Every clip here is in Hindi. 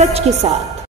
के साथ।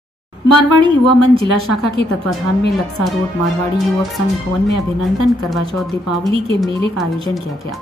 मारवाड़ी युवा मंच जिला शाखा के तत्वाधान में लक्सा रोड मारवाड़ी युवक संघ भवन में अभिनंदन करवा चौथ दीपावली के मेले का आयोजन किया गया।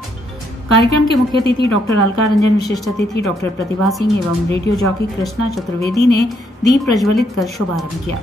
कार्यक्रम के मुख्य अतिथि डॉक्टर अलका रंजन, विशिष्ट अतिथि डॉक्टर प्रतिभा सिंह एवं रेडियो जॉकी कृष्णा चतुर्वेदी ने दीप प्रज्वलित कर शुभारंभ किया।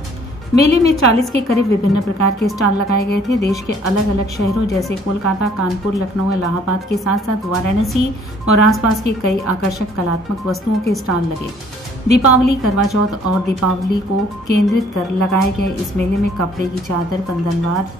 मेले में 40 के करीब विभिन्न प्रकार के स्टॉल लगाए गए थे। देश के अलग अलग शहरों जैसे कोलकाता, कानपुर, लखनऊ, इलाहाबाद के साथ साथ वाराणसी और आसपास के कई आकर्षक कलात्मक वस्तुओं के स्टॉल लगे। दीपावली करवा चौथ और दीपावली को केंद्रित कर लगाए गए इस मेले में कपड़े की चादर, बंधनवार,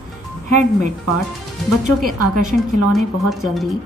हैंडमेड पार्ट, बच्चों के आकर्षण खिलौने बहुत जल्दी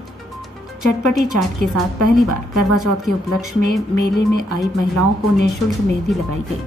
चटपटी चाट के साथ पहली बार करवा चौथ के उपलक्ष्य में मेले में आई महिलाओं को निःशुल्क मेहंदी लगाई गई।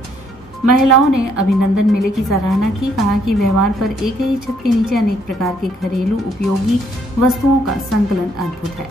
महिलाओं ने अभिनंदन मेले की सराहना की, कहा कि व्यवहार पर एक ही छत के नीचे अनेक प्रकार के घरेलू उपयोगी वस्तुओं का संकलन अद्भुत है।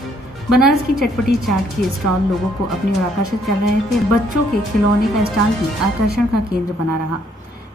बनारस की चटपटी चाट के स्टॉल लोगों को अपनी ओर आकर्षित कर रहे थे। बच्चों के खिलौने का स्टॉल भी आकर्षण का केंद्र बना रहा।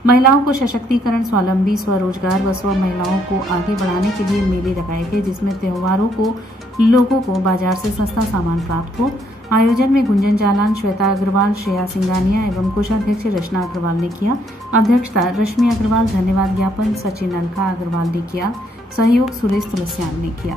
महिलाओं को सशक्तिकरण, स्वावलंबी, स्वरोजगार व स्व महिलाओं को आगे बढ़ाने के लिए मेले लगाए गए, जिसमें त्योहारों को, लोगों को बाज़ार से सस्ता सामान प्राप्त हो। आयोजन में गुंजन जालान, श्वेता अग्रवाल, श्रेया सिंगानिया एवं कोषाध्यक्ष रचना अग्रवाल ने किया। अध्यक्षता, रश्मि अग्रवाल, धन्यवाद ज्ञापन, सचिन अलका अग्रवाल ने किया। सहयोग, सुरेश तुलसियान ने किया।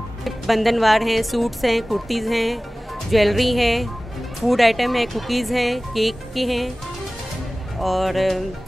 बंधनवार हैं, सूट्स हैं, कुर्तीज़ हैं, ज्वेलरी है, फ़ूड आइटम है, कुकीज़ हैं, केक के हैं, और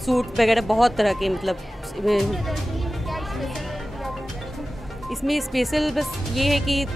सूट वगैरह बहुत तरह के मतलब इसमें स्पेशल बस ये है कि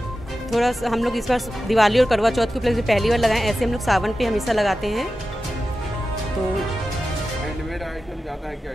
थोड़ा सा हम लोग इस बार दिवाली और करवा चौथ के उपलक्ष्य पहली बार लगाएँ ऐसे हम लोग सावन पे हमेशा लगाते हैं। तो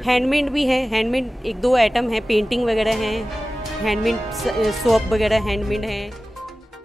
हैंडमेड भी है हैंडमेड एक दो आइटम है पेंटिंग वगैरह हैं हैंडमेड सोप वगैरह हैंडमेड है।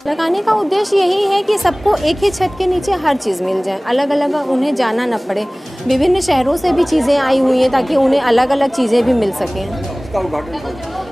लगाने का उद्देश्य यही है कि सबको एक ही छत के नीचे हर चीज़ मिल जाए अलग अलग उन्हें जाना न पड़े। विभिन्न शहरों से भी चीज़ें आई हुई हैं ताकि उन्हें अलग अलग चीज़ें भी मिल सकें।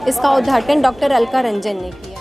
इसका उद्घाटन डॉक्टर अलका रंजन ने किया।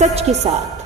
सच के साथ।